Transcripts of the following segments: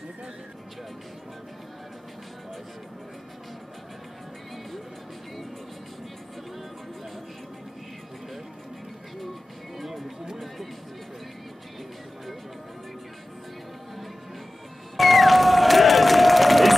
И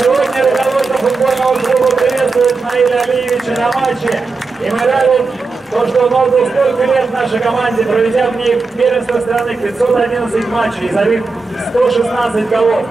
сегодня руководство футбольного клуба приветствует Наиля Алиевича на матче. И мы рады, то, что отдал столько лет нашей команде, проведя в ней первенство страны 511 матчей и забив 116 голов.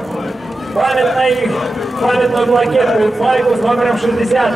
Памятно их, памятную плакетку, майку с номером 60.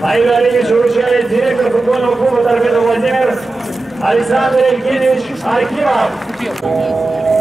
Наилю Алиевичу вручает директор футбольного клуба «Торпедо Владимир» Александр Евгеньевич Архимов.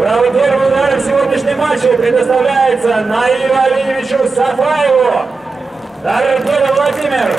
Право первого удара в сегодняшнем матче предоставляется Наилю Алиевичу Сафаеву. Торпедо Владимир.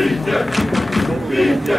Vite Vite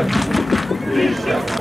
Vite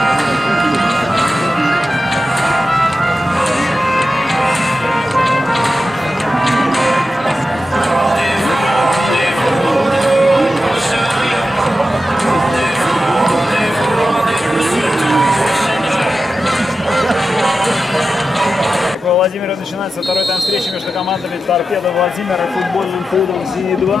начинается второй тайм встречи между командами Торпеда Владимир и футбольным клубом Зенит-2.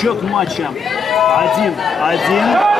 Счет матча 1-1.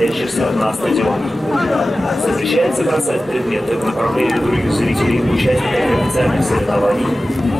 Находящихся на стадионе. Запрещается бросать предметы в направлении других зрителей, участников официальных соревнований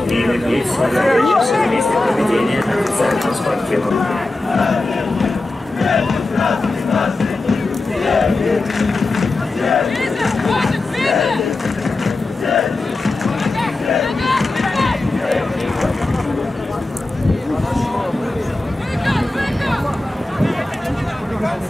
и иных лиц, находящихся на месте проведения официального спортивного.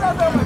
Судью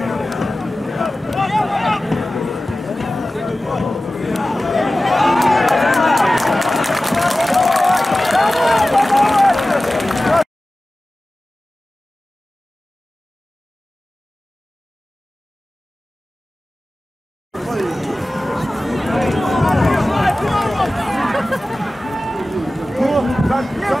Aqui!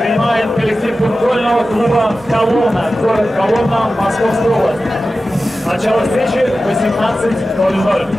принимает коллектив футбольного клуба «Колонна», город Колонна, Московская область. Начало встречи 18.00.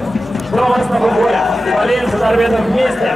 Жду вас на футболе. Болеем за торпедом вместе.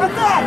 Отдай!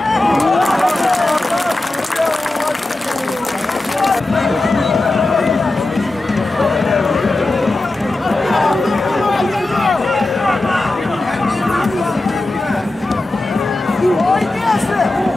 Olha,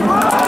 Whoa!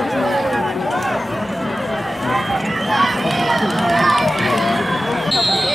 Thank you.